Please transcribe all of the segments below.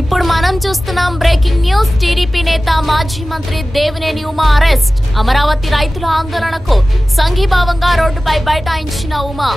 ఇప్పుడు మనం చూస్తున్నాం బ్రేకింగ్ న్యూస్. టీడీపీ నేత మాజీ మంత్రి దేవినేని ఉమా అరెస్ట్. అమరావతి రైతుల ఆందోళనకు సంఘీభావంగా రోడ్డుపై బైఠాయించిన ఉమా.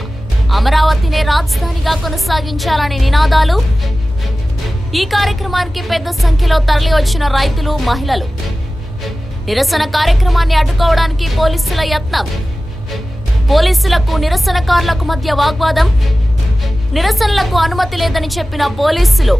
అమరావతినే రాజధానిగా కొనసాగించాలనే నినాదాలు. ఈ కార్యక్రమానికి పెద్ద సంఖ్యలో తరలి వచ్చిన రైతులు మహిళలు. నిరసన కార్యక్రమాన్ని అడ్డుకోవడానికి పోలీసుల యత్నం. పోలీసులకు నిరసనకారులకు మధ్య వాగ్వాదం. నిరసనలకు అనుమతి లేదని చెప్పిన పోలీసులు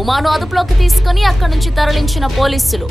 ఉమాను అదుపులోకి తీసుకుని అక్కడి నుంచి తరలించిన పోలీసులు.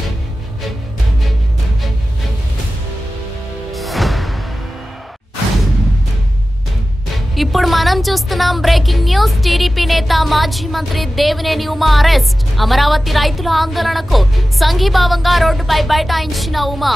ఇప్పుడు మనం చూస్తున్నాం బ్రేకింగ్ న్యూస్. టీడీపీ నేత మాజీ మంత్రి దేవినేని ఉమా అరెస్ట్. అమరావతి రైతుల ఆందోళనకు సంఘీభావంగా రోడ్డుపై బైఠాయించిన ఉమా.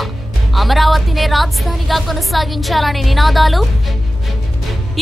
అమరావతినే రాజధానిగా కొనసాగించాలనే నినాదాలు.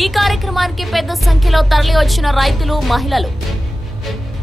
ఈ కార్యక్రమానికి పెద్ద సంఖ్యలో తరలి వచ్చిన రైతులు మహిళలు.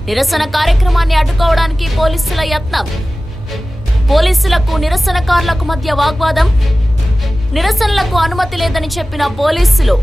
నిరసన కార్యక్రమాన్ని అడ్డుకోవడానికి పోలీసుల యత్నం. పోలీసులకు నిరసనకారులకు మధ్య వాగ్వాదం. నిరసనలకు అనుమతి లేదని చెప్పిన పోలీసులు.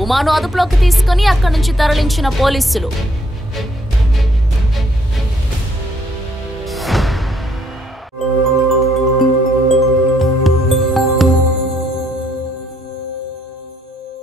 ఉమాను అదుపులోకి తీసుకుని అక్కడి నుంచి తరలించిన పోలీసులు.